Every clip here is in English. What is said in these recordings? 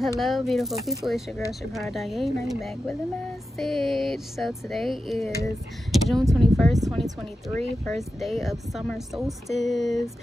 Hello, beautiful people. It's your girl, Shikara Donyae. I'm back with a message. So, today is June 21st, 2023, first day of summer solstice.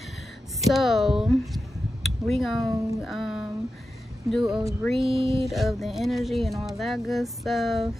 So, we gonna um, do a read of the energy and all that good stuff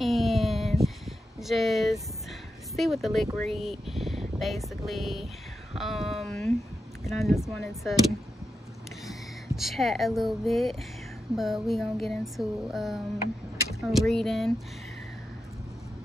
and just see what the lick read basically. Um, and I just wanted to chat a little bit but we gonna get into um, reading.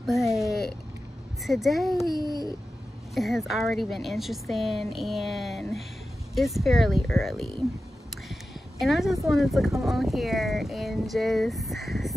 But today has already been interesting and it's fairly early. And I just wanted to come on here and just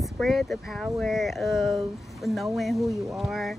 spread the power of knowing who you are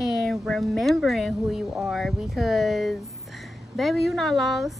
and remembering who you are because baby you're not lost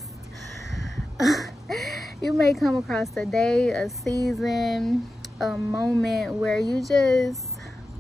you may come across a day, a season, a moment where you just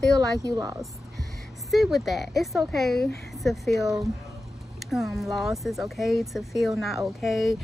feel like you lost. Sit with that. It's okay to feel um, lost. It's okay to feel not okay.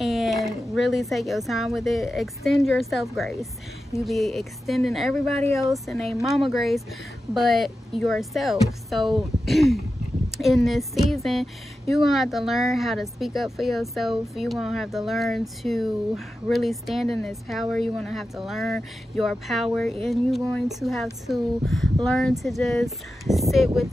And really take your time with it. Extend yourself grace. You be extending everybody else and a mama grace, but yourself. So in this season you're gonna have to learn how to speak up for yourself. You're gonna have to learn to really stand in this power. You're gonna have to learn your power and you're going to have to learn to just sit with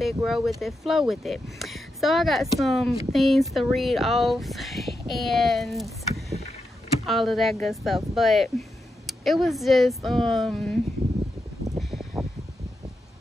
it grow with it flow with it. So i got some things to read off and all of that good stuff but it was just um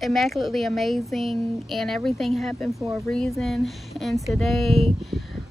immaculately amazing and everything happened for a reason. And today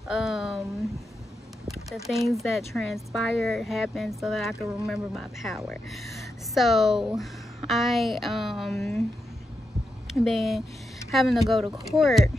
um, the things that transpired happened so that I could remember my power. So I um been having to go to court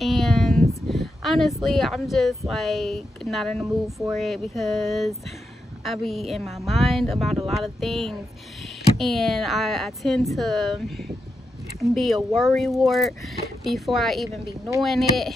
and honestly I'm just like not in the mood for it because I be in my mind about a lot of things. And I, I tend to be a worry wart before I even be knowing it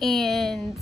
and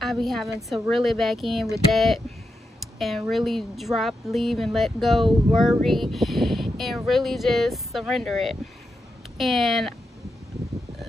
I be having to reel it back in with that and really drop, leave, and let go, worry, and really just surrender it. And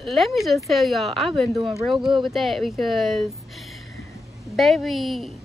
let me just tell y'all, I've been doing real good with that because, baby,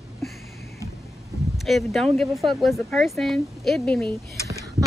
if don't give a fuck was the person, it'd be me.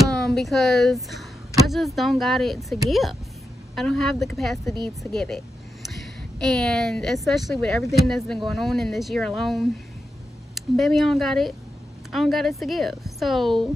Um, because I just don't got it to give. I don't have the capacity to give it. And especially with everything that's been going on in this year alone, baby, I don't got it. I don't got it to give. So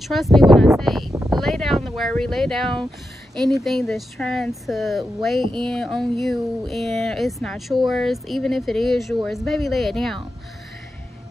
trust me when I say lay down the worry, lay down anything that's trying to weigh in on you and it's not yours, even if it is yours, baby, lay it down.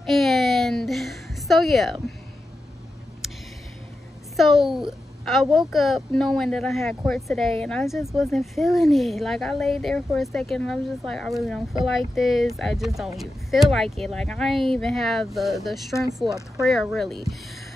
And so yeah so I woke up knowing that I had court today and I just wasn't feeling it. Like I laid there for a second and I was just like, I really don't feel like this. I just don't even feel like it. Like I ain't even have the, the strength for a prayer really.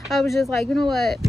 I was just like, you know what?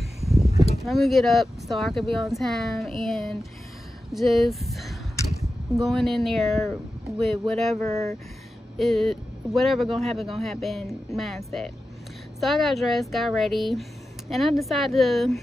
Let me get up so I could be on time and just going in there with whatever it whatever gonna happen gonna happen mindset. So I got dressed, got ready and I decided to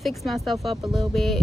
fix myself up a little bit.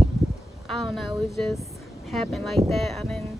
I don't know, it just happened like that. I been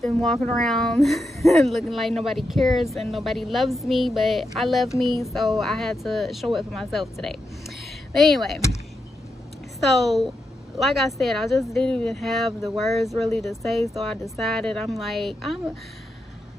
been walking around looking like nobody cares and nobody loves me, but I love me, so I had to show it for myself today. But anyway, so like I said, I just didn't even have the words really to say, so I decided I'm like I'm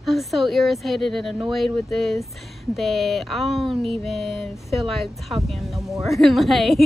I'm so irritated and annoyed with this that I don't even feel like talking no more. like,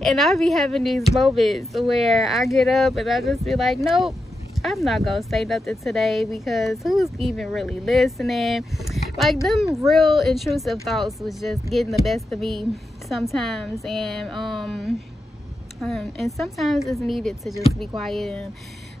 and I be having these moments where I get up and I just be like, nope, I'm not gonna say nothing today because who's even really listening? Like them real intrusive thoughts was just getting the best of me sometimes, and um, um and sometimes it's needed to just be quiet and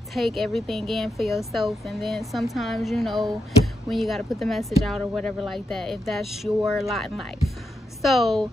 take everything in for yourself and then sometimes you know when you got to put the message out or whatever like that if that's your lot in life so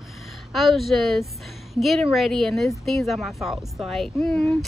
i was just getting ready and this these are my thoughts like mm,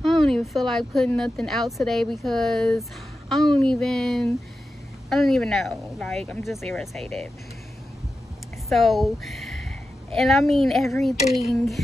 i don't even feel like putting nothing out today because i don't even I don't even know. Like, I'm just irritated. So, and I mean everything.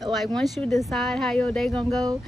Like, once you decide how your day gonna go,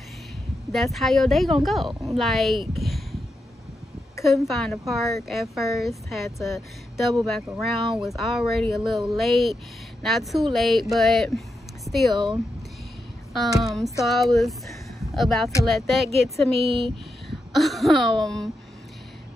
that's how your day gonna go. Like, couldn't find a park at first. Had to double back around. Was already a little late. Not too late but still. Um so i was about to let that get to me. Um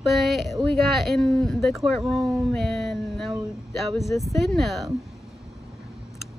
but we got in the courtroom and I, I was just sitting there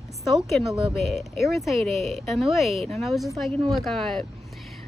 soaking a little bit irritated annoyed. And i was just like you know what god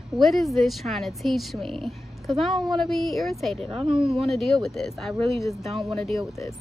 what is this trying to teach me because I don't want to be irritated. I don't want to deal with this. I really just don't want to deal with this.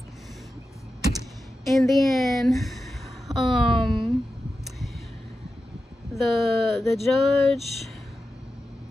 And then um the the judge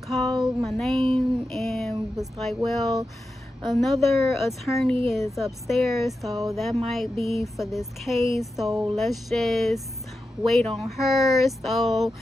called my name and was like, "Well, another attorney is upstairs, so that might be for this case. So let's just wait on her." So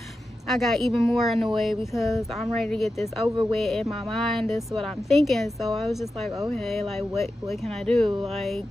I got even more annoyed because I'm ready to get this over with in my mind. This is what I'm thinking. So I was just like, okay, like what what can I do? Like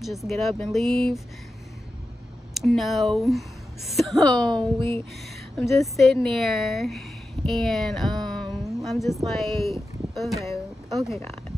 just get up and leave? No. So we I'm just sitting there and um I'm just like, okay, okay God.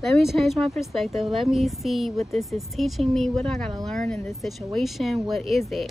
Let me change my perspective. Let me see what this is teaching me. What I gotta learn in this situation. What is it?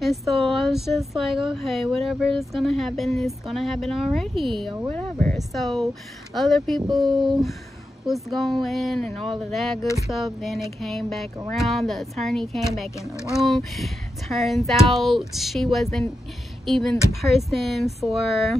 And so i was just like okay whatever is gonna happen is gonna happen already or whatever. So other people was going and all of that good stuff. Then it came back around. The attorney came back in the room. Turns out she wasn't even the person for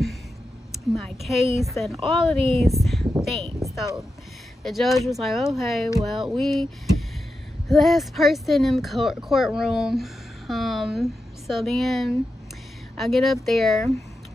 my case and all of these things. So the judge was like okay well we last person in the court courtroom um so then I get up there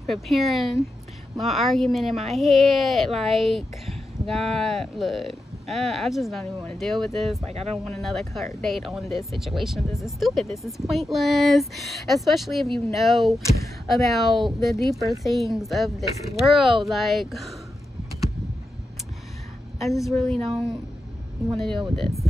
preparing my argument in my head like God look I, I just don't even want to deal with this. Like I don't want another court date on this situation. This is stupid. This is pointless. Especially if you know about the deeper things of this world. Like I just really don't want to deal with this.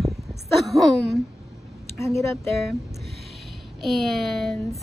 So I get up there and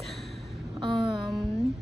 um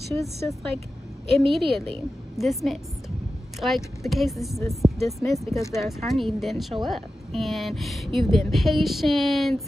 she was just like immediately dismissed. Like the case is just dismissed because the attorney didn't show up. And you've been patient.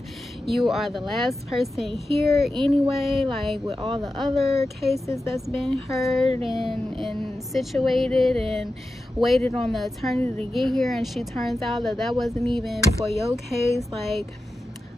You are the last person here anyway like with all the other cases that's been heard and and situated and waited on the attorney to get here. And she turns out that that wasn't even for your case. Like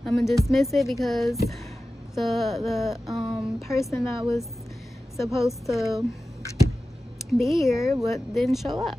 i'm gonna dismiss it because the the um, person that was supposed to be here but didn't show up.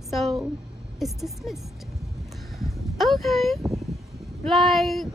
So it's dismissed. Okay. Like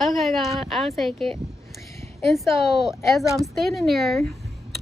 okay god i'll take it. And so as i'm standing there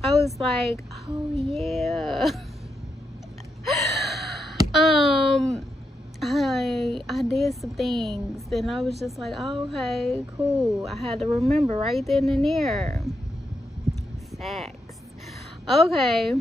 i was like oh yeah. Um I I did some things and I was just like, oh, okay, cool. I had to remember right then and there. Facts. Okay.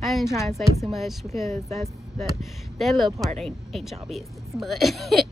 I ain't trying to say too much because that's that that little part ain't ain't y'all business. But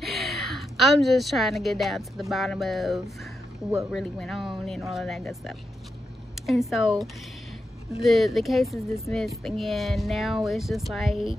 I'm just trying to get down to the bottom of what really went on and all of that good stuff. And so the the case is dismissed again. Now it's just like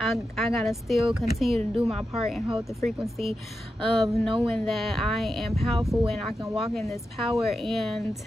I, I gotta still continue to do my part and hold the frequency of knowing that I am powerful and I can walk in this power and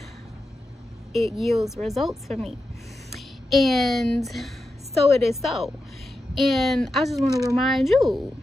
it yields results for me. And so it is so. And I just want to remind you,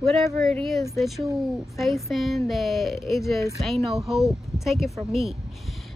whatever it is that you facing that it just ain't no hope, take it from me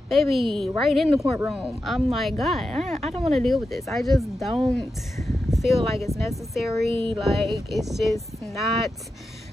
baby right in the courtroom i'm like god i, I don't want to deal with this i just don't feel like it's necessary like it's just not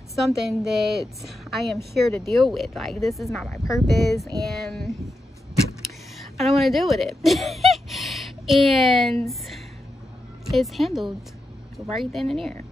something that i am here to deal with. Like this is not my purpose and i don't want to deal with it. And it's handled right then and there.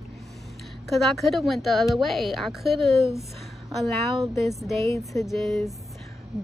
Because i could have went the other way. I could have allowed this day to just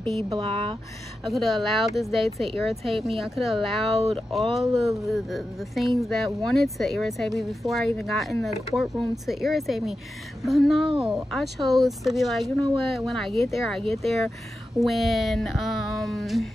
be blah. I could have allowed this day to irritate me. I could have allowed all of the, the, the, things that wanted to irritate me before I even got in the courtroom to irritate me. But no, I chose to be like, you know what? When I get there, I get there. When, um,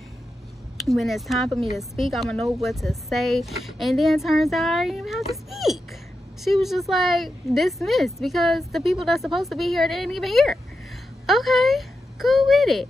when it's time for me to speak, I'm gonna know what to say. And then turns out I didn't even have to speak. She was just like dismissed because the people that's supposed to be here didn't even here. Okay, cool with it.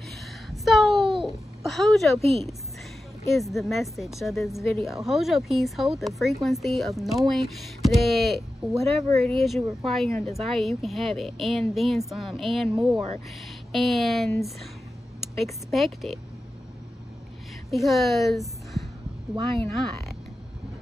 So hold your peace is the message of this video. Hold your peace, hold the frequency of knowing that whatever it is you require and desire, you can have it. And then some and more. And expect it. Because why not?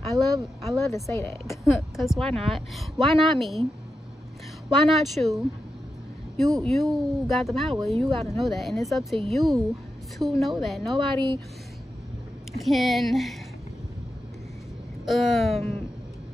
I love i love to say that. Because why not? Why not me? Why not you you you got the power. You got to know that. And it's up to you to know that. Nobody can um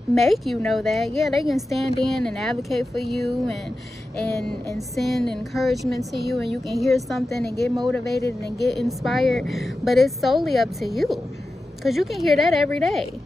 make you know that. Yeah they can stand in and advocate for you and and and send encouragement to you and you can hear something and get motivated and get inspired. But it's solely up to you. Because you can hear that every day.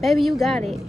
Baby you got it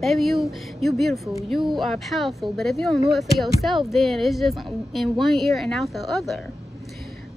baby you you beautiful you are powerful but if you don't know it for yourself then it's just in one ear and out the other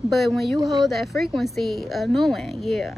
but when you hold that frequency of knowing yeah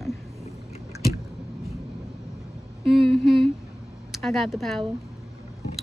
mm-hmm I got the power.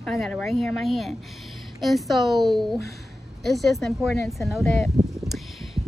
I got it right here in my hand. And so it's just important to know that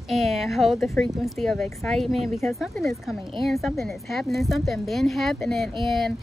and hold the frequency of excitement because something is coming in, something is happening, something been happening and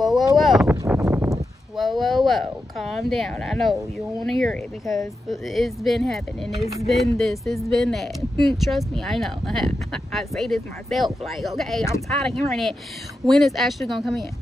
whoa, whoa, whoa. Whoa, whoa, whoa. Calm down. I know you don't want to hear it because it's been happening. It's been this, it's been that. Trust me, I know. I say this myself. Like, okay, I'm tired of hearing it. When it's actually going to come in.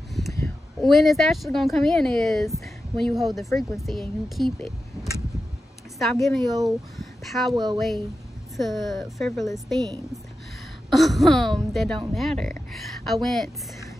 When it's actually going to come in is when you hold the frequency and you keep it. Stop giving your power away to frivolous things um, that don't matter. I went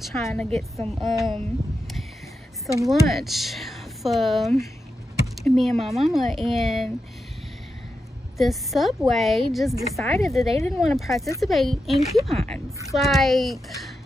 trying to get some um some lunch for me and my mama and the subway just decided that they didn't want to participate in coupons. Like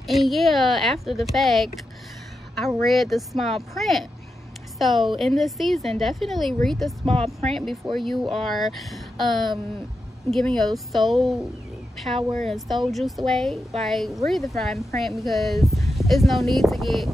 and yeah after the fact i read the small print. So in this season definitely read the small print before you are um giving your soul power and soul juice away like read the fine print because there's no need to get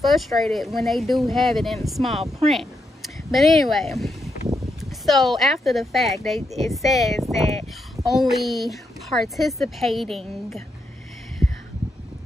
frustrated when they do have it in small print. But anyway so after the fact they it says that only participating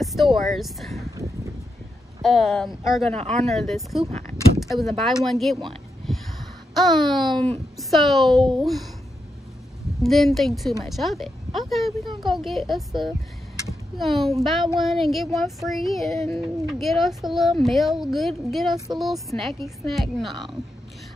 stores um, are gonna honor this coupon. It was a buy one get one. Um so didn't think too much of it okay we're gonna go get us a you know buy one and get one free and get us a little meal good get us a little snacky snack no.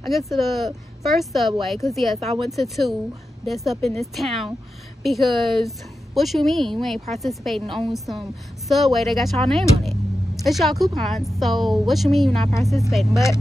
I get to the first subway because yes i went to two that's up in this town because what you mean? You ain't participating on some subway that got y'all name on it. It's y'all coupons so what you mean you're not participating? But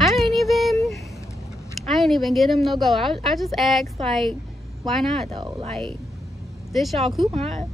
i ain't even i ain't even get them no go. I, I just asked like why not though? Like this y'all coupon.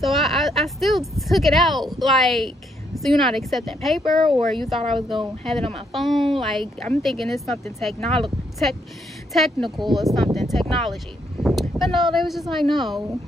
So I, I, I still took it out like so you're not accepting paper or you thought I was gonna have it on my phone. Like I'm thinking it's something technolo tech technical or something technology. But no they was just like no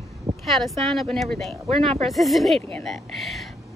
had a sign up and everything. We're not participating in that.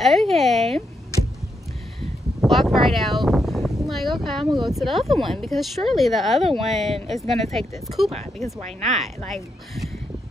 Okay. Walk right out. I'm like okay I'm gonna go to the other one because surely the other one is gonna take this coupon because why not? Like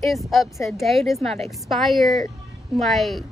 it's up to date it's not expired like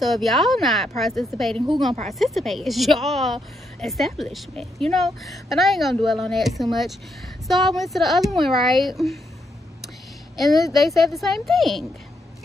so if y'all not participating, who gonna participate? It's y'all establishment, you know? But I ain't gonna dwell on that too much. So I went to the other one, right? And they said the same thing.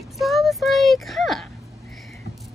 So I was like, huh,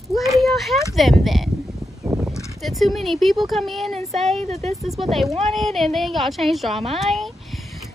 why do y'all have them then? Did too many people come in and say that this is what they wanted and then y'all changed your mind?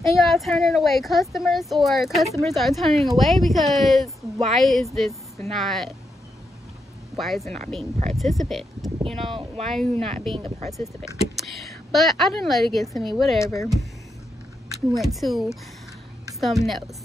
And y'all turning away customers or customers are turning away because why is this not why is it not being participant? You know why are you not being a participant? But i didn't let it get to me whatever. We went to something else.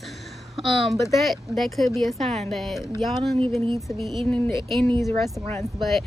Um but that that could be a sign that y'all don't even need to be eating in these restaurants. But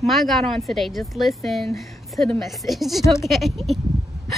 my god on today just listen to the message okay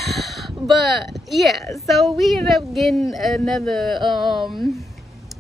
but yeah so we ended up getting another um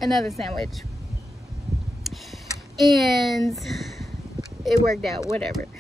another sandwich. And it worked out whatever.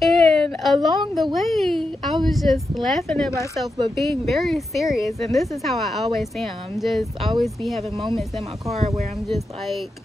And along the way i was just laughing at myself but being very serious. And this is how i always am. Just always be having moments in my car where i'm just like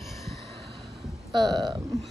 um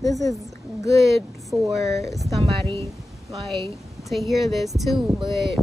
this is good for somebody like to hear this too but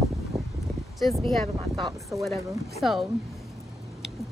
just be having my thoughts or whatever. So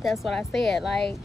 that's what i said like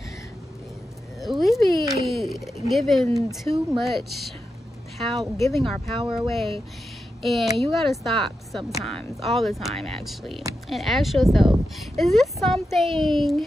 we be giving too much power giving our power away and you got to stop sometimes all the time actually and ask yourself is this something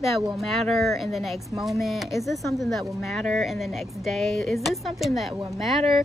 that will matter in the next moment? Is this something that will matter in the next day? Is this something that will matter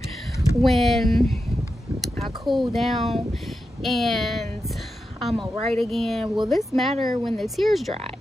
when i cool down and i'm alright again? Will this matter when the tears dry?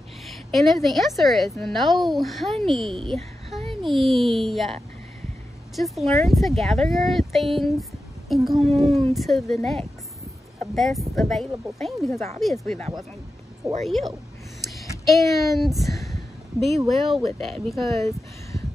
And if the answer is no, honey, honey, just learn to gather your things and go on to the next best available thing because obviously that wasn't for you. And be well with that because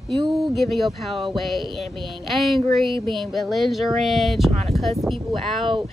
you giving your power away and being angry, being belligerent, trying to cuss people out,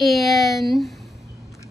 and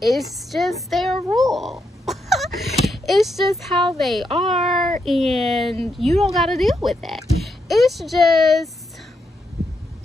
it's just their rule. it's just how they are and you don't got to deal with that. It's just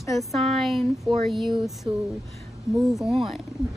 a sign for you to move on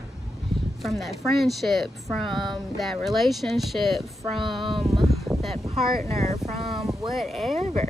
from that friendship from that relationship from that partner from whatever.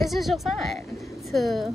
It's just your sign to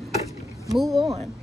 move on.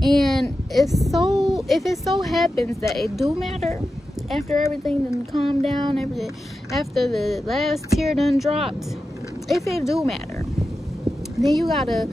And if so if it so happens that it do matter after everything done calmed down, after the last tear done dropped, if it do matter, then you gotta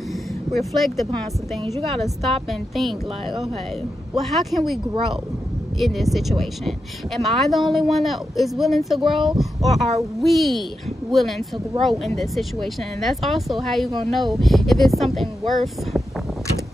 reflect upon some things. You gotta stop and think like, okay, well, how can we grow in this situation? Am I the only one that is willing to grow, or are we willing to grow in this situation? And that's also how you're gonna know if it's something worth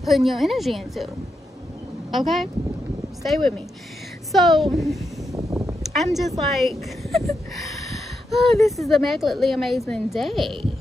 putting your energy into. Okay, stay with me. So I'm just like, oh, this is a immaculately amazing day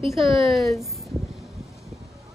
because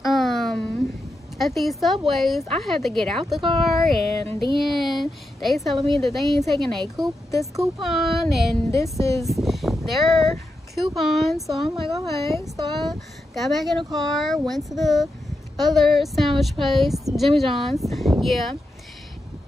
um at these subways I had to get out the car and then they telling me that they ain't taking a coup this coupon and this is their coupon so I'm like okay so I got back in the car went to the other sandwich place Jimmy John's yeah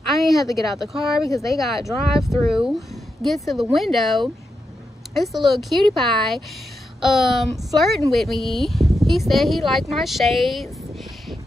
I ain't have to get out the car because they got drive through. Get to the window. It's a little cutie pie um, flirting with me. He said he liked my shades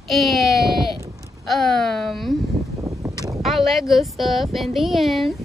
and um, all that good stuff. And then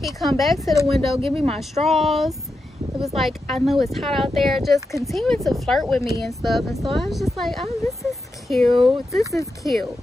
he come back to the window, give me my straws. It was like, I know it's hot out there. Just continuing to flirt with me and stuff. And so I was just like, oh, this is cute. This is cute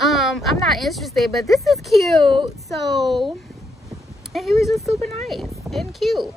um i'm not interested but this is cute so and he was just super nice and cute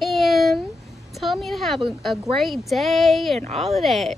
and told me to have a, a great day and all of that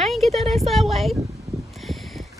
i ain't get that at subway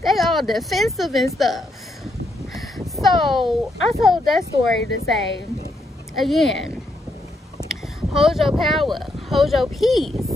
they all defensive and stuff. So i told that story to say again hold your power hold your peace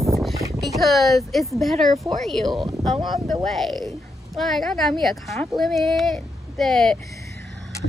because it's better for you along the way. Like, I got me a compliment that,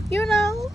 you know,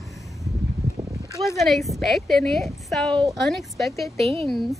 wasn't expecting it. So, unexpected things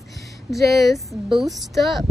just boost up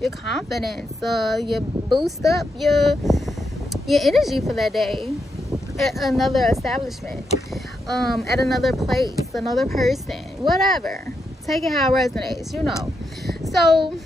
your confidence. Uh, you boost up your your energy for that day at another establishment, um, at another place, another person, whatever. Take it how it resonates, you know. So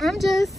I'm just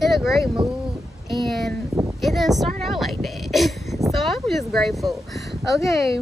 in a great mood and it didn't start out like that so i'm just grateful okay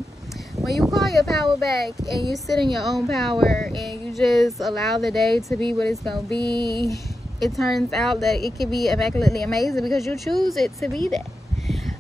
when you call your power back and you sit in your own power and you just allow the day to be what it's gonna be it turns out that it can be immaculately amazing because you choose it to be that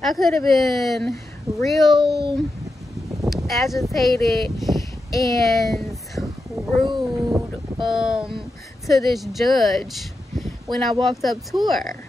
I could have been real agitated and rude um, to this judge when I walked up to her.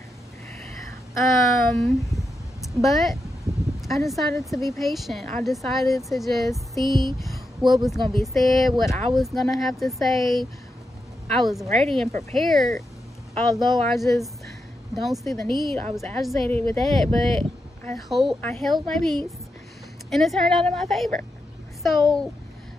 Um, but I decided to be patient. I decided to just see what was going to be said, what I was going to have to say. I was ready and prepared, although I just don't see the need. I was agitated with that, but I hope I held my peace and it turned out in my favor. So,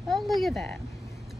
oh, look at that.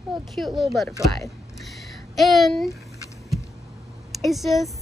Little cute little butterfly. And it's just,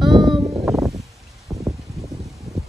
um,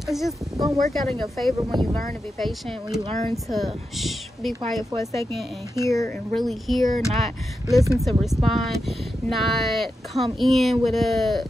it's just gonna work out in your favor when you learn to be patient, when you learn to shh, be quiet for a second and hear and really hear, not listen to respond, not come in with a,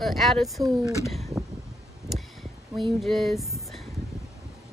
a attitude when you just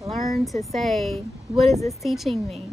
learn to say, what is this teaching me?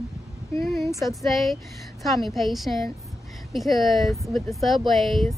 Mm-hmm. So today taught me patience because with the subways,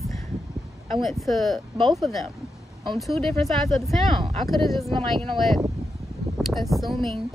I went to both of them on two different sides of the town. I could have just been like, you know what, assuming.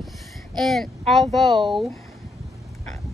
And although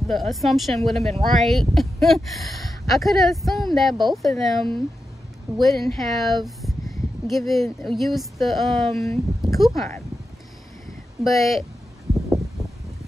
the assumption would have been right, I could have assumed that both of them wouldn't have given used the um, coupon. But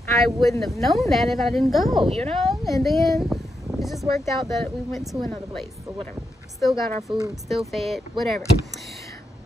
I wouldn't have known that if I didn't go, you know? And then it just worked out that we went to another place or whatever. Still got our food, still fed, whatever.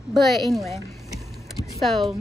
But anyway, so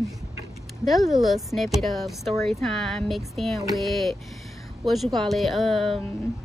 that was a little snippet of story time mixed in with what you call it, um,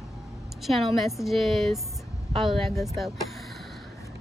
channel messages, all of that good stuff.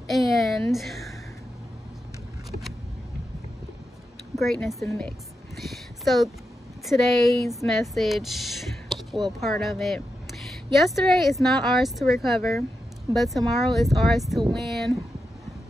And greatness in the mix. So today's message, well, part of it. Yesterday is not ours to recover, but tomorrow is ours to win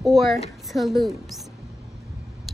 or to lose.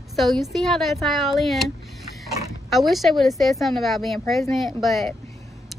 So you see how that tie all in? I wish they would have said something about being present, but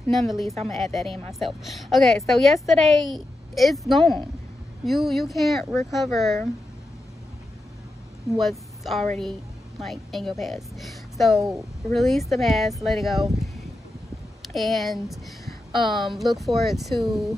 nonetheless, I'm gonna add that in myself. Okay, so yesterday it's gone. You you can't recover what's already like in your past. So release the past, let it go, and um, look forward to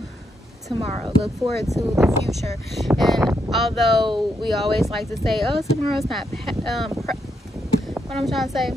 tomorrow. Look forward to the future. And although we always like to say, "Oh, tomorrow's not," um, what I'm trying to say,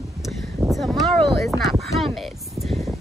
tomorrow is not promised.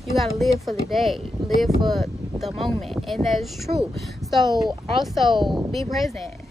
You gotta live for the day, live for the moment, and that's true. So also be present.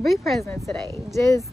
Be present today. Just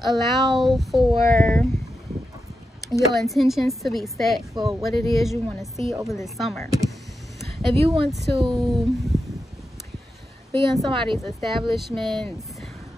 allow for your intentions to be set for what it is you want to see over the summer. If you want to be in somebody's establishment,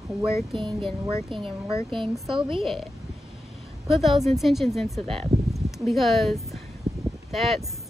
working and working and working, so be it. Put those intentions into that because that's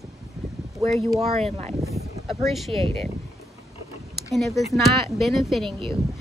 where you are in life. Appreciate it. And if it's not benefiting you,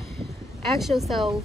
ask yourself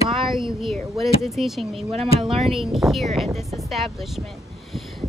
why are you here? What is it teaching me? What am I learning here at this establishment?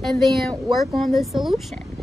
And then work on the solution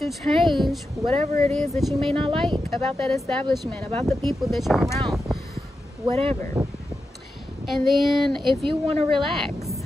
to change whatever it is that you may not like about that establishment, about the people that you're around, whatever. And then if you want to relax,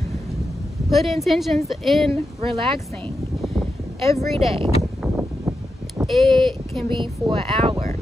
put intentions in relaxing every day. It can be for an hour.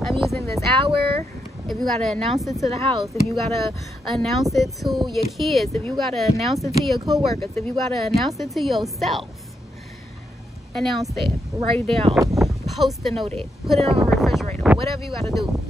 I'm using this hour if you got to announce it to the house, if you got to announce it to your kids, if you got to announce it to your coworkers, if you got to announce it to yourself, announce it, write it down, post a note it, put it on the refrigerator, whatever you got to do.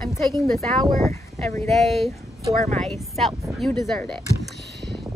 I'm taking this hour every day for myself. You deserve that.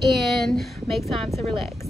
And make time to relax.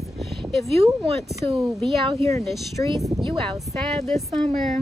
If you want to be out here in the streets, you outside this summer,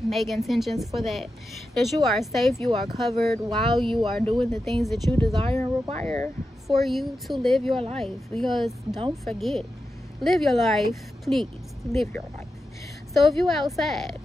make intentions for that that you are safe you are covered while you are doing the things that you desire and require for you to live your life because don't forget live your life please. Live your life. So if you're outside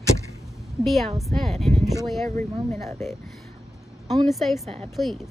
be outside and enjoy every moment of it. On the safe side please.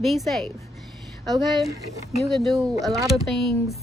Be safe okay? You can do a lot of things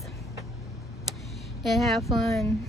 and have fun.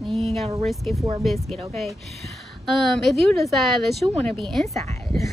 You ain't gotta risk it for a biscuit, okay? Um, if you decide that you want to be inside,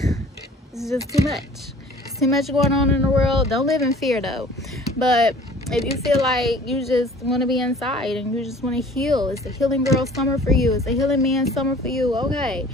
it's just too much. too much going on in the world, don't live in fear though. But if you feel like you just want to be inside and you just want to heal, it's a healing girl summer for you. It's a healing man summer for you. Okay.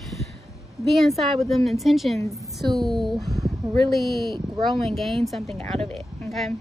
Be inside with them intentions to really grow and gain something out of it. Okay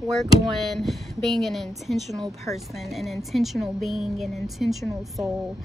work on being an intentional person, an intentional being, an intentional soul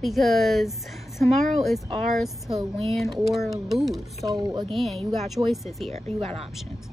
because tomorrow is ours to win or lose. So, again, you got choices here, you got options.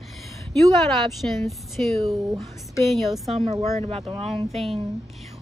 You got options to spend your summer worrying about the wrong thing,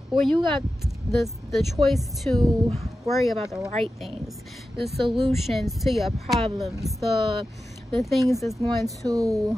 or you got the, the choice to worry about the right things, the solutions to your problems, the the things that's going to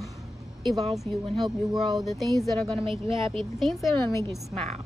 evolve you and help you grow, the things that are going to make you happy, the things that are going to make you smile.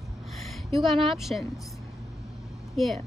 You got options. Yeah.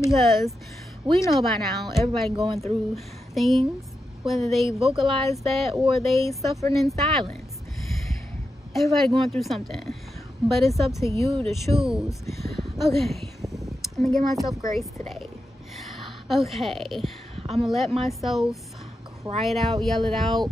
Because we know by now everybody going through things, whether they vocalize that or they suffering in silence. Everybody going through something. But it's up to you to choose. Okay, I'm gonna give myself grace today. Okay, I'm gonna let myself cry it out, yell it out,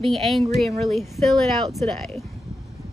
be angry and really feel it out today.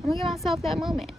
I'm gonna give myself that moment.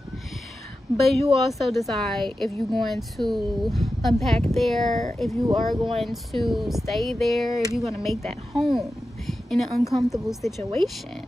But you also decide if you're going to unpack there, if you are going to stay there, if you're going to make that home in an uncomfortable situation,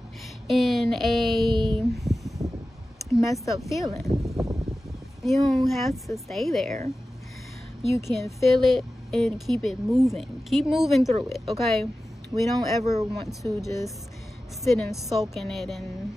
in a messed up feeling. You don't have to stay there. You can feel it and keep it moving. Keep moving through it, okay? We don't ever want to just sit and soak in it and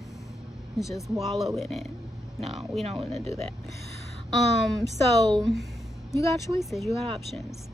just wallow in it. No, we don't want to do that. Um, so you got choices, you got options.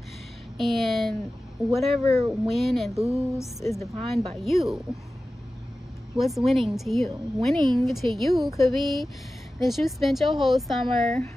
And whatever win and lose is defined by you. What's winning to you? Winning to you could be that you spent your whole summer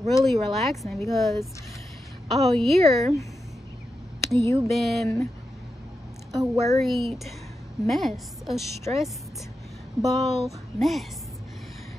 really relaxing because all year you've been a worried mess, a stressed ball mess.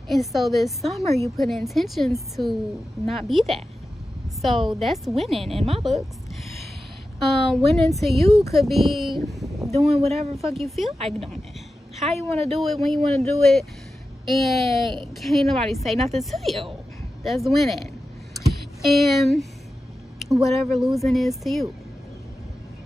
And so this summer you put intentions to not be that. So that's winning in my books. Uh, winning to you could be doing whatever fuck you feel like doing. How you want to do it, when you want to do it, and can't nobody say nothing to you. That's winning. And whatever losing is to you.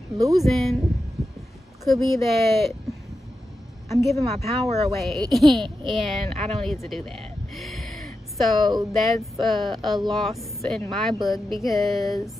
Losing could be that I'm giving my power away and I don't need to do that. So that's a, a loss in my book because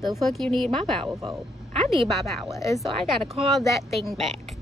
the fuck you need my power for? I need my power. And so I got to call that thing back.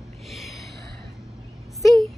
See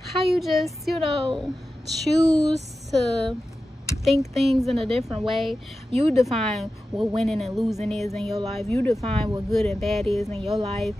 how you just, you know, choose to think things in a different way. You define what winning and losing is in your life. You define what good and bad is in your life.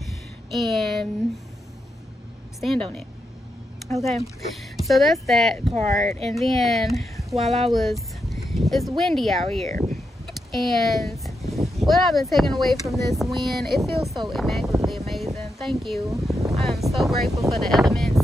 And stand on it. Okay. So that's that part And then while I was, it's windy out here. And what I've been taking away from this wind, it feels so immaculately amazing. Thank you. I am so grateful for the elements.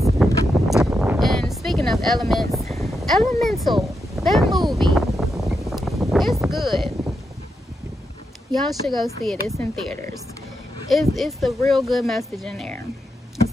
And speaking of elements, Elemental that movie, it's good. Y'all should go see it. It's in theaters. It's, it's a real good message in there.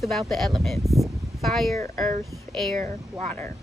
About the elements. Fire, earth, air, water.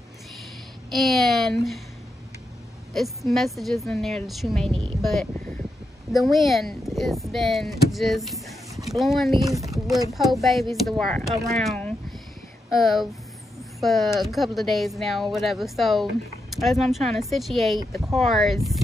And it's messages in there that you may need. But the wind has been just blowing these little po babies around uh, for a couple of days now or whatever. So as I'm trying to situate the cards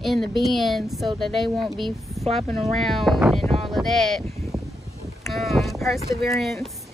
in the bin so that they won't be flopping around and all of that. Um, perseverance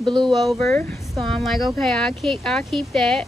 blew over, so I'm like, okay, I'll keep I'll keep that.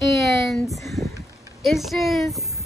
And it's just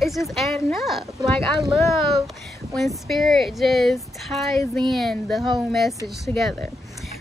it's just adding up. Like I love when spirit just ties in the whole message together.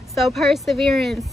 So perseverance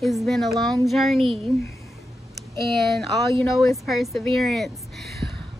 it's been a long journey and all you know is perseverance.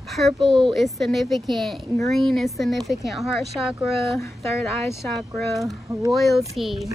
Purple is significant, green is significant, heart chakra, third eye chakra, royalty,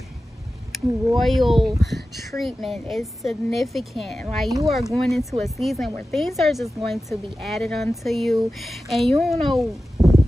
royal treatment is significant. Like you are going into a season where things are just going to be added unto you and you don't know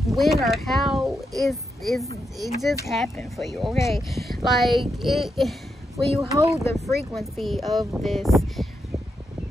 when or how is is it just happened for you okay like it when you hold the frequency of this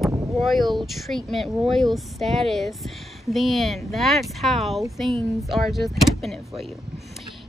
royal treatment royal status then that's how things are just happening for you.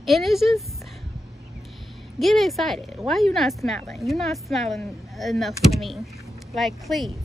And it's just get excited. Why are you not smiling? You're not smiling enough for me. Like please.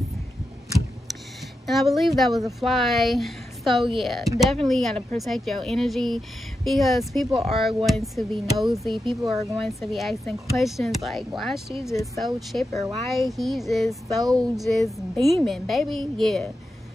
And i believe that was a fly. So yeah definitely got to protect your energy because people are going to be nosy. People are going to be asking questions like why she just so chipper? Why he just so just beaming baby? Yeah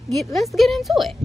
get let's get into it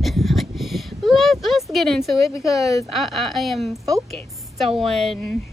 let's let's get into it because I, I am focused on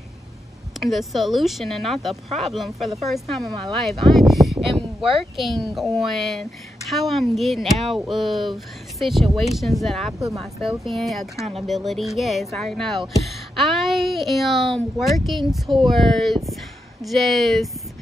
the solution and not the problem for the first time in my life i am working on how i'm getting out of situations that I put myself in, accountability. Yes, I know. I am working towards just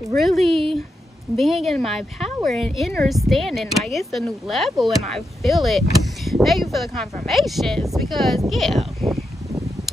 really being in my power and understanding like it's a new level and I feel it. Thank you for the confirmations because yeah,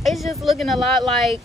it's just looking a lot like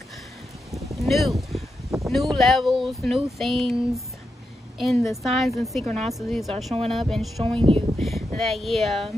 new, new levels, new things and the signs and synchronicities are showing up and showing you that yeah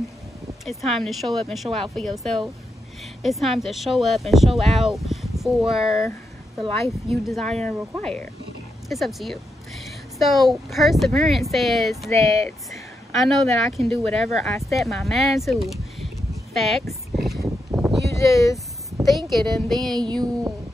it's time to show up and show out for yourself. It's time to show up and show out for the life you desire and require. It's up to you so perseverance says that i know that i can do whatever i set my mind to. Facts. You just think it and then you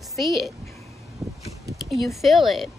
see it. You feel it.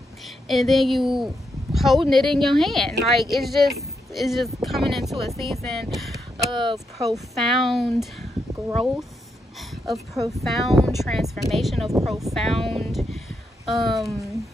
And then you holding it in your hand. Like it's just it's just coming into a season of profound growth of profound transformation of profound um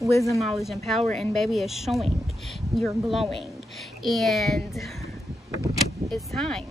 wisdom knowledge and power and baby is showing. You're glowing. And it's time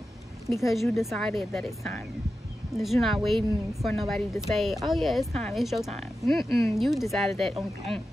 because you decided that it's time. That you're not waiting for nobody to say oh yeah it's time. It's your time. Mm -mm, you decided that on your own.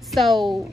So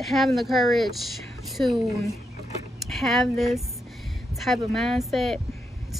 having the courage to have this type of mindset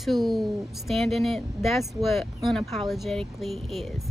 to stand in it that's what unapologetically is.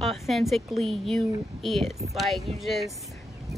Authentically you is. Like you just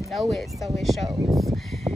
know it so it shows.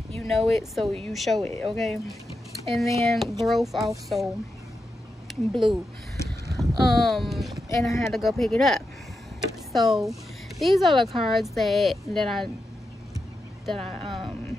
You know it so you show it okay? And then growth also blue. Um and i had to go pick it up. So these are the cards that that i that i um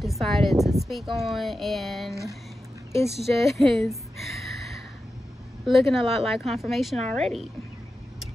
decided to speak on and it's just looking a lot like confirmation already.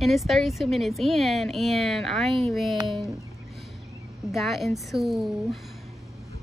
And it's 32 minutes in and i ain't even got into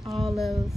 all of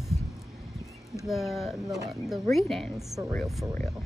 the the, the reading for real for real.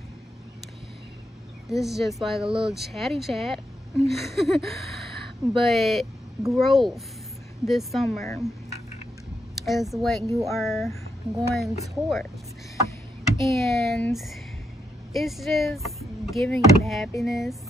This is just like a little chatty chat. But growth this summer is what you are going towards and it's just giving you happiness.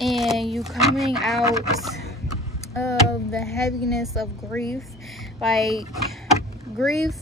And you coming out of the heaviness of grief. Like grief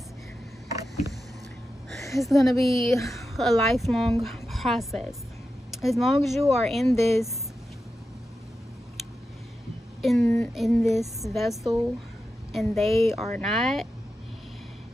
is gonna be a lifelong process. As long as you are in this in in this vessel and they are not,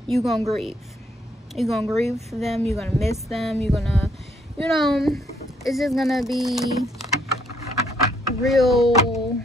you gonna grieve. You're gonna grieve for them, you're gonna miss them, you're gonna, you know, it's just gonna be real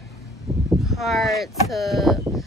hard to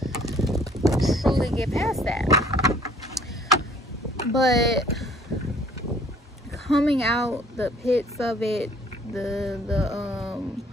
truly get past that. But coming out the pits of it, the the um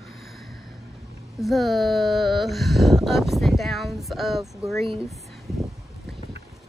the ups and downs of grief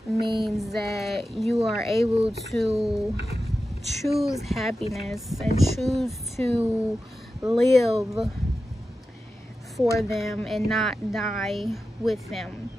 means that you are able to choose happiness and choose to live for them and not die with them.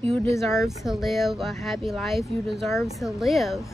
You deserve to live a happy life. You deserve to live.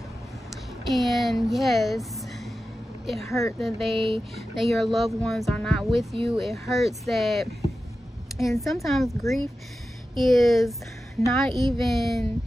And yes, it hurt that they that your loved ones are not with you. It hurts that and sometimes grief is not even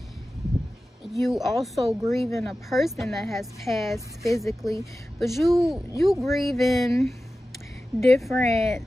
you also grieving a person that has passed physically but you you grieving different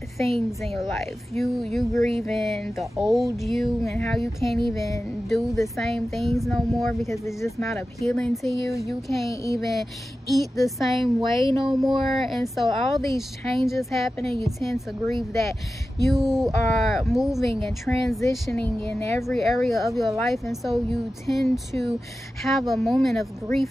things in your life. You you grieving the old you and how you can't even do the same things no more because it's just not appealing to you. You can't even eat the same way no more. And so all these changes happening you tend to grieve that you are moving and transitioning in every area of your life. And so you tend to have a moment of grief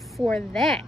for that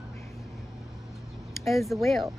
as well.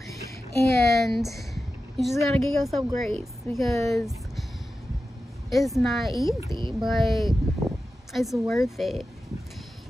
And you just gotta give yourself grace because it's not easy but it's worth it.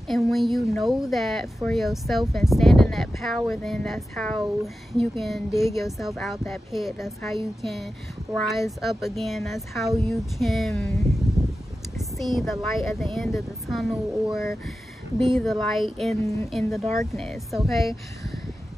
And when you know that for yourself and stand in that power then that's how you can dig yourself out that pit. That's how you can rise up again. That's how you can see the light at the end of the tunnel or be the light in in the darkness okay?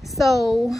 So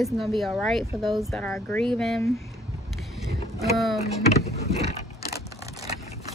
it's gonna be all right for those that are grieving. Um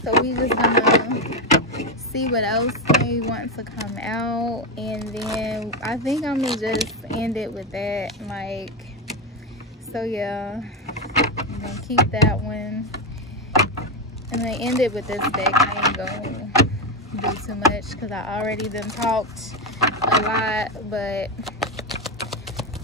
so we just gonna see what else may want to come out and then i think i'm gonna just end it with that like so yeah. I'm gonna keep that one and then end it with this deck i ain't gonna do too much because i already done talked a lot but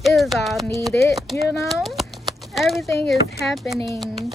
is all needed, you know? Everything is happening.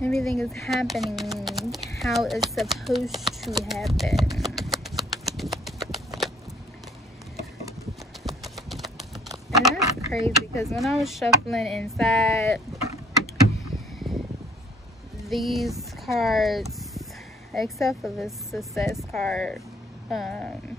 Everything is happening how it's supposed to happen. And that's crazy because when I was shuffling inside these cards, except for the success card, um,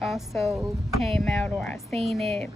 also came out or I seen it.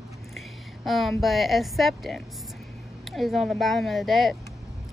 Um, but acceptance is on the bottom of the deck.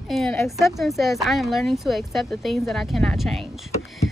And acceptance says, I am learning to accept the things that I cannot change.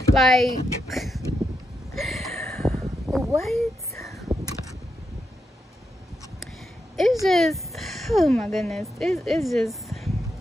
Like, what? It's just, oh my goodness. It's, it's just,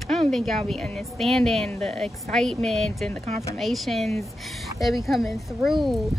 I don't think y'all be understanding the excitement and the confirmations that be coming through.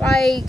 Like,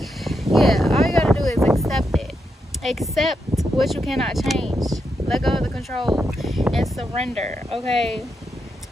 yeah, all you gotta do is accept it. Accept what you cannot change. Let go of the control and surrender, okay?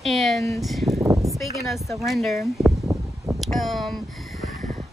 And speaking of surrender, um,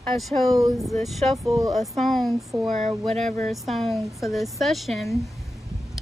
I chose to shuffle a song for whatever song for this session,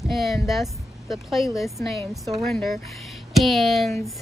and that's the playlist name Surrender. And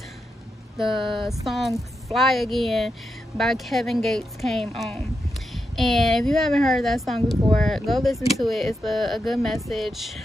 the song Fly Again by Kevin Gates came on and if you haven't heard that song before go listen to it. It's a, a good message.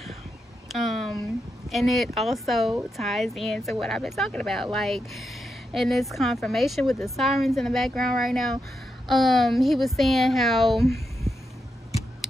Um and it also ties into what i've been talking about like in this confirmation with the sirens in the background right now. Um he was saying how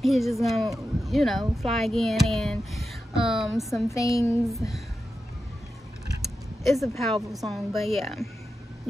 he's just gonna you know fly again and um some things. It's a powerful song but yeah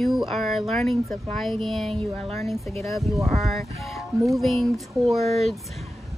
you are learning to fly again. You are learning to get up. You are moving towards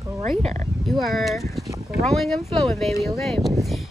greater. You are growing and flowing baby okay?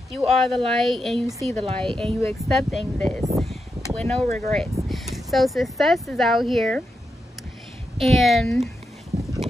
You are the light and you see the light and you accepting this with no regrets. So success is out here and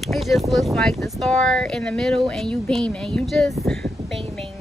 it just looks like the star in the middle and you beaming. You just beaming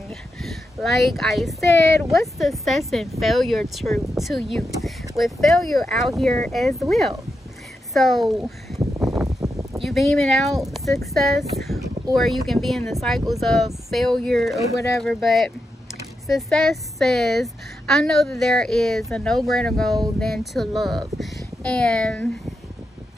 like i said what's success and failure to to you? With failure out here as well. So you beaming out success or you can be in the cycles of failure or whatever but success says i know that there is a no greater goal than to love. And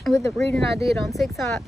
with the reading i did on tiktok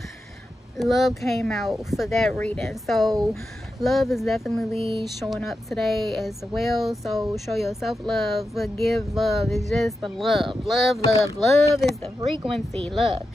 love came out for that reading. So love is definitely showing up today as well so show yourself love but give love it's just the love. Love love love is the frequency love.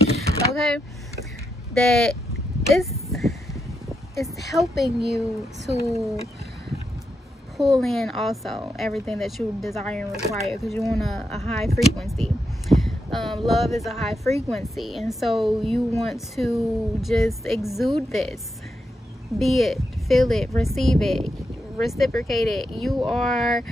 Okay? That this is helping you to pull in also everything that you desire and require because you want a, a high frequency. Um, love is a high frequency and so you want to just exude this. Be it feel it, receive it, reciprocate it. You are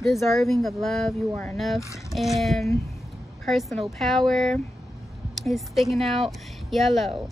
deserving of love. You are enough. And personal power is sticking out yellow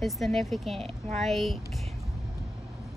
is significant like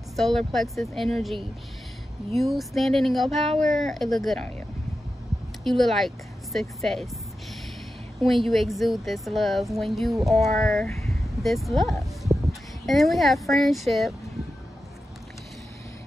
solar plexus energy you standing in your power it look good on you you look like success when you exude this love when you are this love and then we have friendship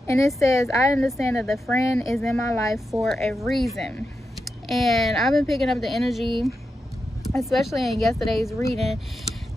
and it says i understand that the friend is in my life for a reason. And i've been picking up the energy especially in yesterday's reading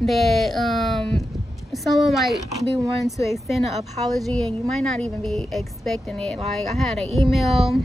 that um someone might be wanting to extend an apology and you might not even be expecting it. Like i had an email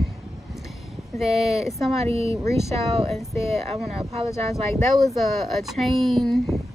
that somebody reached out and said i want to apologize. Like that was a, a chain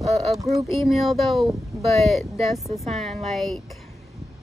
a, a group email though but that's the sign like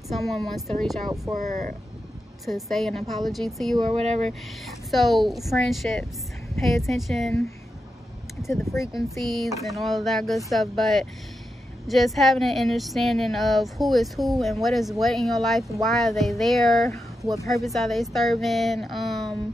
someone wants to reach out for to say an apology to you or whatever. So friendships pay attention to the frequencies and all of that good stuff but just having an understanding of who is who and what is what in your life why are they there what purpose are they serving um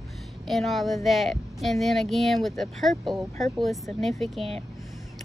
and all of that. And then again with the purple purple is significant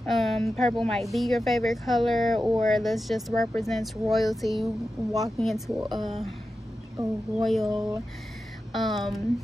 um, purple might be your favorite color or this just represents royalty walking into a, a royal um,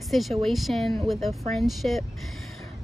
situation with a friendship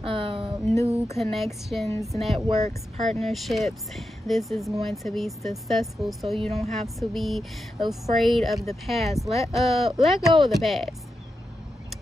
uh, new connections networks partnerships. This is going to be successful so you don't have to be afraid of the past. Let uh let go of the past.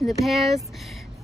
The past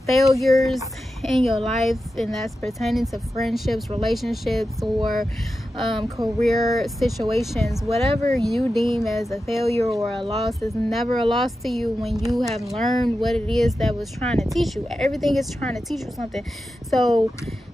failures in your life and that's pertaining to friendships relationships or um, career situations. Whatever you deem as a failure or a loss is never a loss to you when you have learned what it is that was trying to teach you. Everything is trying to teach you something. So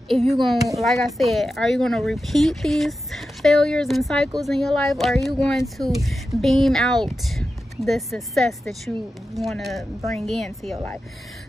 if you're gonna like i said are you gonna repeat these failures and cycles in your life or are you going to beam out the success that you want to bring into your life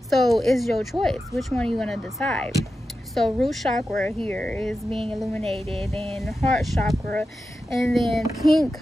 so it's your choice which one are you to decide. So root chakra here is being illuminated and heart chakra and then pink.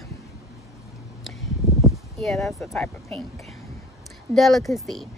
Yeah that's the type of pink. Delicacy.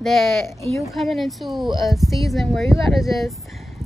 That you coming into a season where you gotta just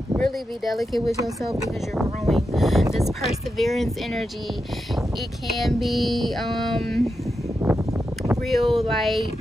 really be delicate with yourself because you're growing. This perseverance energy it can be um real like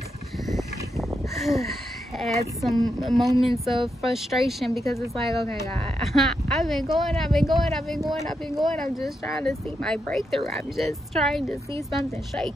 add some moments of frustration because it's like okay god i've been going i've been going i've been going i've been going. I'm just trying to see my breakthrough. I'm just trying to see something shake.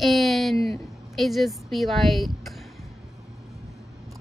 And it just be like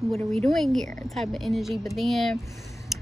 what are we doing here type of energy. But then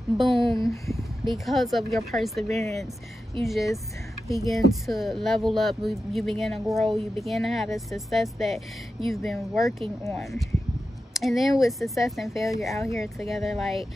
boom because of your perseverance you just begin to level up. You begin to grow. You begin to have the success that you've been working on and then with success and failure out here together like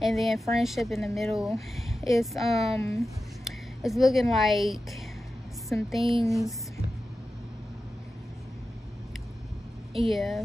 and then friendship in the middle it's um it's looking like some things yeah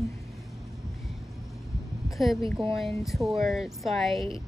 could be going towards like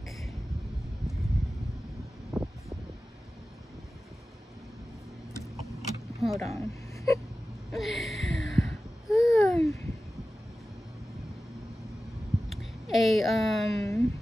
hold on a um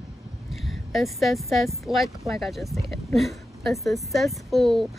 a success like like I just said a successful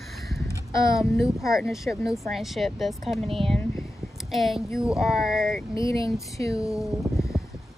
um new partnership new friendship that's coming in. And you are needing to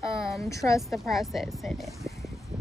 um trust the process in it.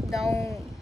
Don't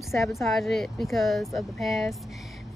sabotage it because of the past.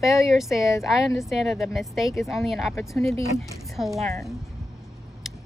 Failure says i understand that the mistake is only an opportunity to learn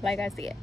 like I said.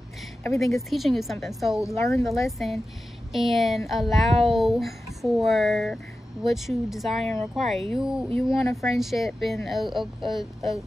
Everything is teaching you something. So learn the lesson and allow for what you desire and require. You you want a friendship and a a, a,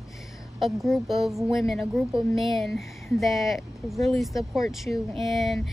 a group of women, a group of men that really support you and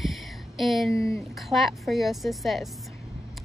and clap for your success.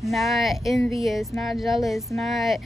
Not envious, not jealous, not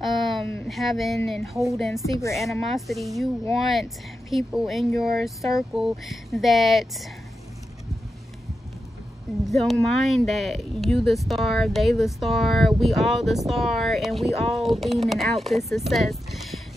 um, having and holding secret animosity. You want people in your circle that don't mind that you the star, they the star, we all the star, and we all beaming out this success,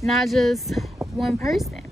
not just one person.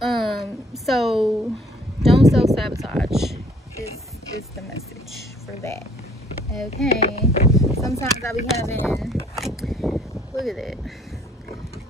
Um, so don't self-sabotage. It's, is the message for that. Okay. Sometimes I'll be having, look at it.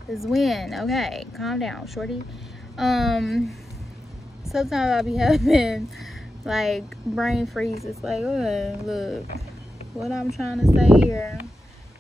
This wind. Okay. Calm down, shorty. Um, sometimes I'll be having like brain freezes. Like, oh, look, what I'm trying to say here.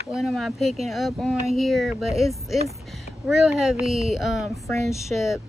What am I picking up on here? But it's it's real heavy um, friendship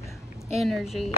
energy.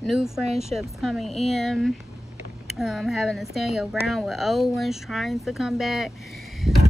New friendships coming in. Um, having to stand your ground with old ones trying to come back.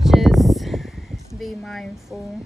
Just be mindful.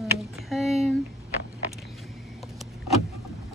Okay.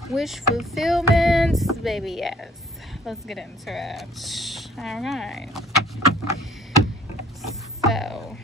Wish fulfillment, baby, yes. Let's get into it. All right. So,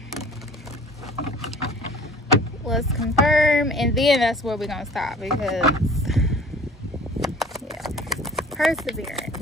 let's confirm, and then that's where we're gonna stop because, yeah, perseverance.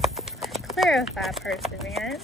Clarify perseverance.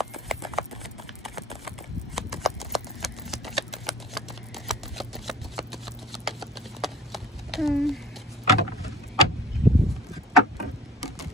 Um,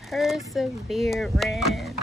perseverance.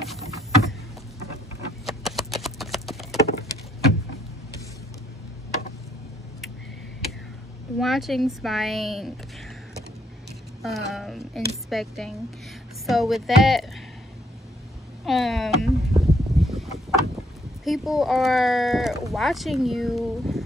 Watching, spying, um, inspecting. So with that, um, people are watching you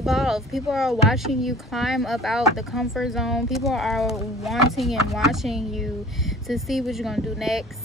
evolve. People are watching you climb up out the comfort zone. People are wanting and watching you to see what you're gonna do next.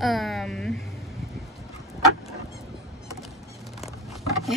Um,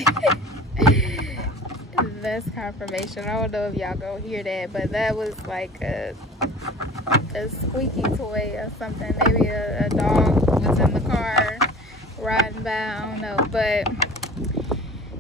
that's confirmation. I don't know if y'all gonna hear that, but that was like a a squeaky toy or something. Maybe a, a dog was in the car riding by. I don't know, but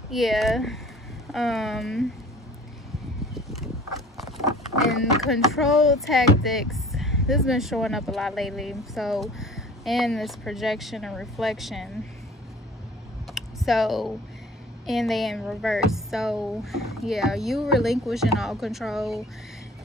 yeah um, and control tactics. This has been showing up a lot lately so and this projection and reflection. So and they in reverse. So yeah you relinquishing all control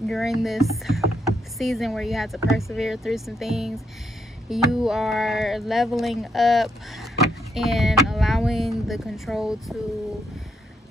during this season where you have to persevere through some things. You are leveling up and allowing the control to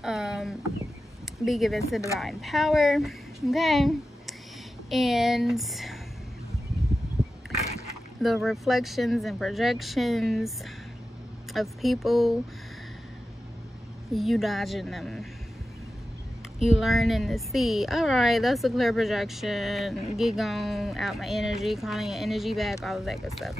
um, be given to divine power. Okay. And the reflections and projections of people, you dodging them. You learning to see, all right, that's a clear projection. Get going, out my energy, calling your energy back, all of that good stuff.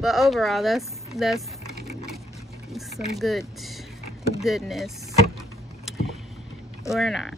But overall, that's that's some good goodness or not.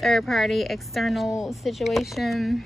Third party external situation.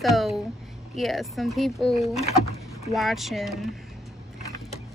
So, yeah, some people watching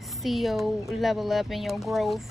see your level up and your growth.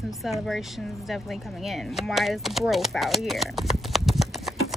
Some celebrations definitely coming in. Why is growth out here?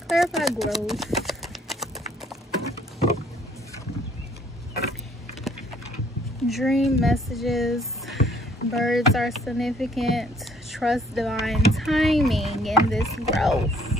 Clarify growth. Dream messages. Birds are significant trust divine timing in this growth.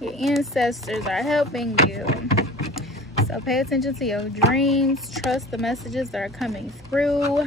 Your ancestors are helping you. So pay attention to your dreams. Trust the messages that are coming through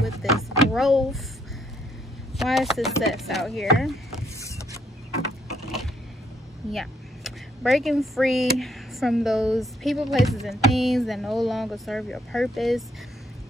with this growth. Why is success out here? Yeah. Breaking free from those people, places, and things that no longer serve your purpose.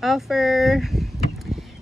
Offer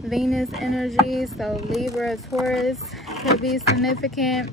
Venus energy, so Libra, Taurus could be significant,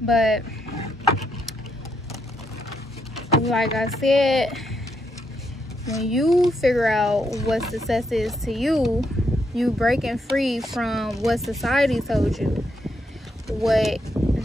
but like I said, when you figure out what success is to you, you breaking free from what society told you what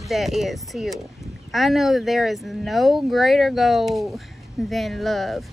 that is to you. I know that there is no greater goal than love.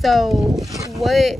So what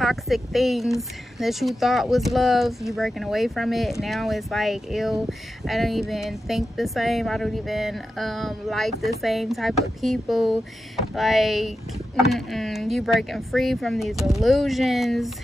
toxic things that you thought was love you breaking away from it. Now it's like ill i don't even think the same. I don't even um, like the same type of people. Like mm -mm, you breaking free from these illusions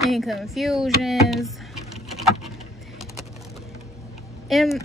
and confusions. And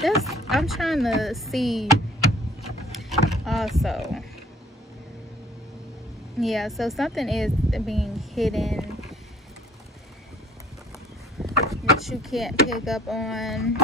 this i'm trying to see also yeah so something is being hidden that you can't pick up on.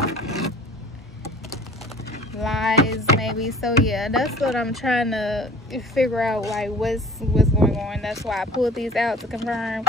Lies maybe. So yeah that's what i'm trying to figure out like what's what's going on. That's why i pulled these out to confirm.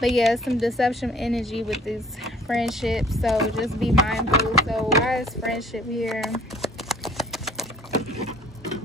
But yeah some deception energy with these friendships so just be mindful. So why is friendship here?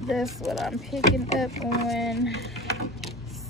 That's what i'm picking up on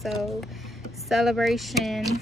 so celebration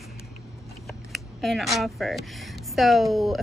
and offer. So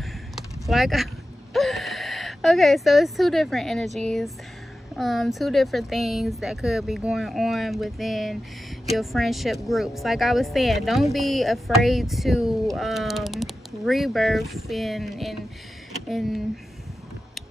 like okay so it's two different energies. Um two different things that could be going on within your friendship groups. Like i was saying don't be afraid to um rebirth and and and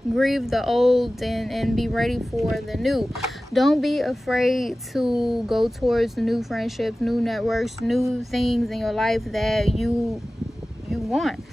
grieve the old and and be ready for the new. Don't be afraid to go towards new friendships new networks new things in your life that you you want.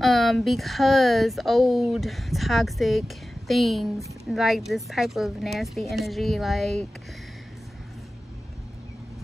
Um because old toxic things like this type of nasty energy like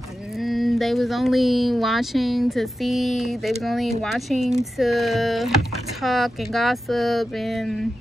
mm, they was only watching to see they was only watching to talk and gossip and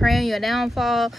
praying your downfall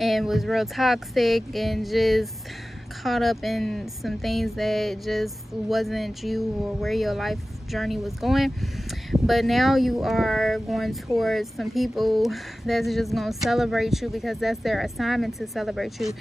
and was real toxic and just caught up in some things that just wasn't you or where your life journey was going. But now you are going towards some people that's just going to celebrate you because that's their assignment to celebrate you.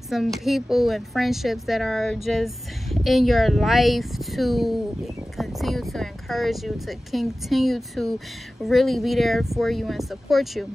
Some people and friendships that are just in your life to continue to encourage you to continue to really be there for you and support you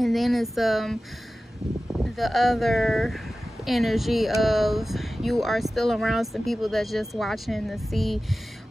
and then it's um the other energy of you are still around some people that's just watching to see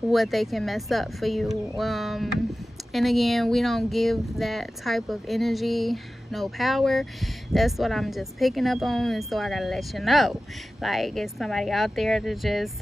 what they can mess up for you. Um and again we don't give that type of energy no power. That's what i'm just picking up on. And so i gotta let you know like it's somebody out there to just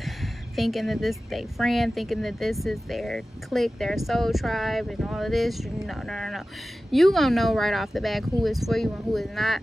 thinking that this is their friend thinking that this is their clique their soul tribe and all of this no no no no. You gonna know right off the back who is for you and who is not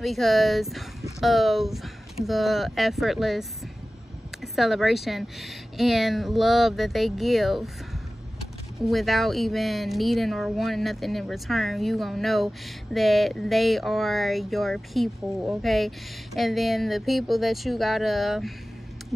because of the effortless celebration and love that they give without even needing or wanting nothing in return. You gonna know that they are your people okay? And then the people that you gotta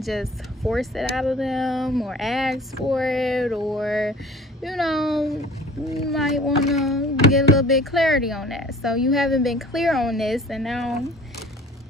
just force it out of them or ask for it or you know you might want to get a little bit clarity on that so you haven't been clear on this and now I'm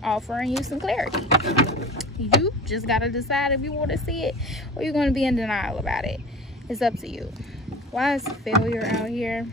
offering you some clarity. You just got to decide if you want to see it or you're going to be in denial about it. It's up to you. Why is failure out here?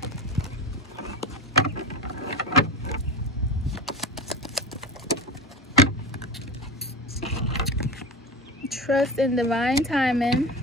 Trust in divine timing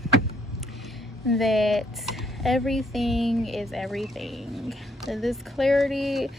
that everything is everything. This clarity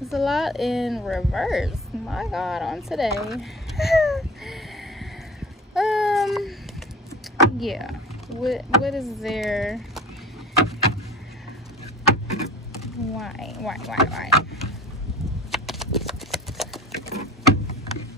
is a lot in reverse. My God, on today. um, yeah. What what is there? Why? Why? Why? Why?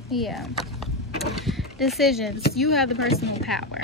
Yeah. Decisions. You have the personal power.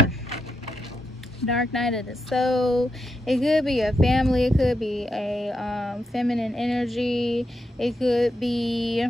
Dark night of the soul. It could be a family it could be a um, feminine energy it could be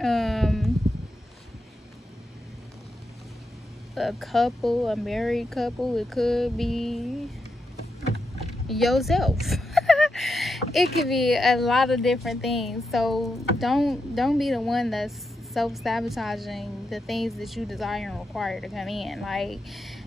um, a couple a married couple it could be yourself. It could be a lot of different things. So don't don't be the one that's self-sabotaging the things that you desire and require to come in. Like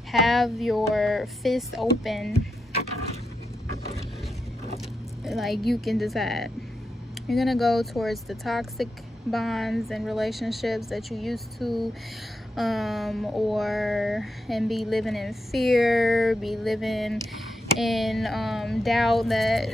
have your fist open. Like you can decide. You're gonna go towards the toxic bonds and relationships that you used to um, or and be living in fear be living in um, doubt that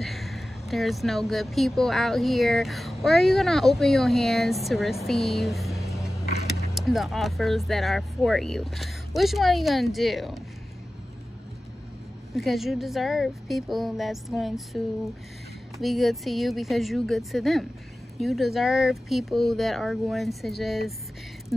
there's no good people out here or are you gonna open your hands to receive the offers that are for you? Which one are you gonna do? Because you deserve people that's going to be good to you because you good to them. You deserve people that are going to just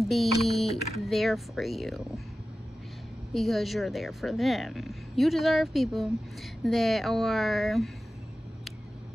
be there for you because you're there for them. You deserve people that are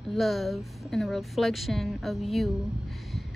love and a reflection of you.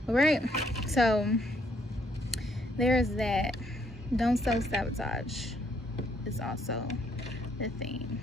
All right? So there's that. Don't self sabotage, is also the thing.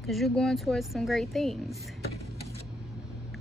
Because you're going towards some great things.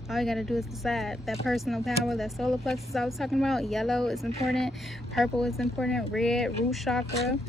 All you gotta do is decide that personal power, that solar plexus I was talking about. Yellow is important, purple is important, red, root chakra.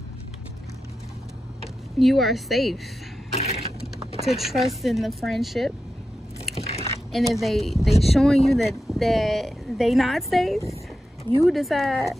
You are safe to trust in the friendship. And if they they showing you that that they not safe, you decide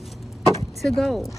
to go,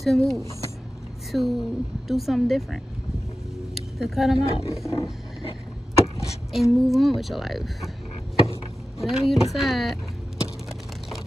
to move, to do something different, to cut them off, and move on with your life. Whatever you decide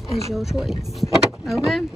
is your choice. Okay?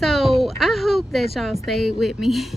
So I hope that y'all stay with me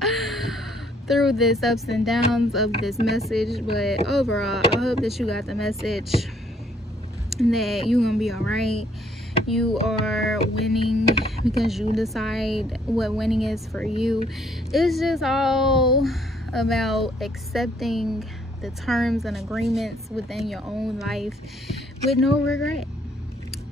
through this ups and downs of this message. But overall, I hope that you got the message that you're gonna be all right you are winning because you decide what winning is for you. It's just all about accepting the terms and agreements within your own life with no regret.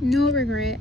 No regret